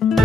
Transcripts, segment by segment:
Grandma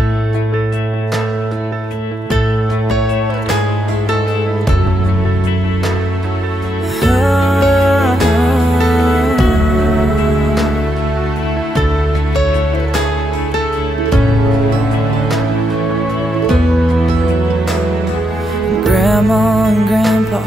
and Grandpa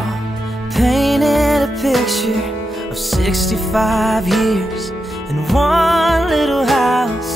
painted a picture of 65 years in one little house.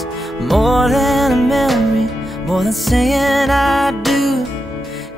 More than a memory, more than saying I do.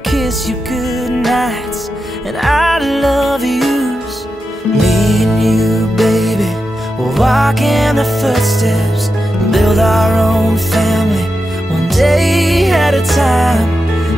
Kiss you good nights and I love yous. Me and you, baby, we'll walk in the footsteps build our own family one day at a time.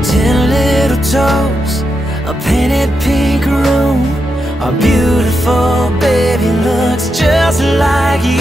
Ten little toes, a painted pink room. Our beautiful baby looks just like you,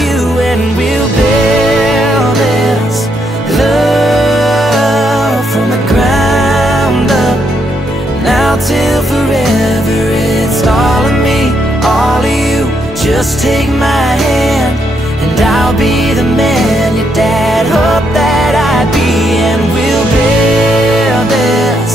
Now till forever, it's all of me, all of you. Just take my hand, and I'll be the man your dad hoped that I'd be, and we'll build this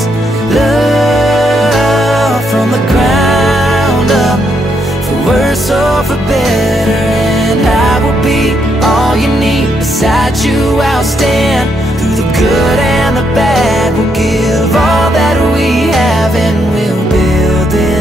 love from the ground up, for worse or for better. And I will be all you need. Beside you, I'll stand through the good and the bad.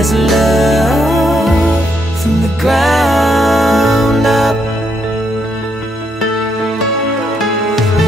This love from the ground up.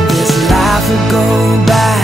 This life will go by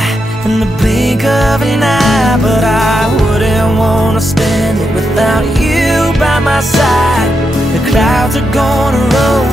in the blink of an eye, but I wouldn't wanna spend it without you by my side. The clouds are gonna roll,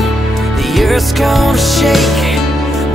the earth's gonna shake,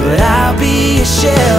but I'll be a shelter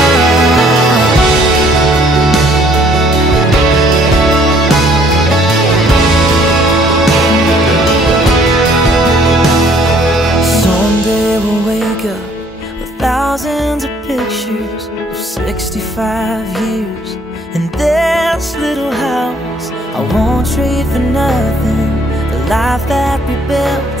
65 years in this little house. I won't trade for nothing the life that we built.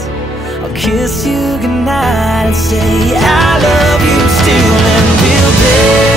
I'll kiss you goodnight and say I love you still, and we'll build.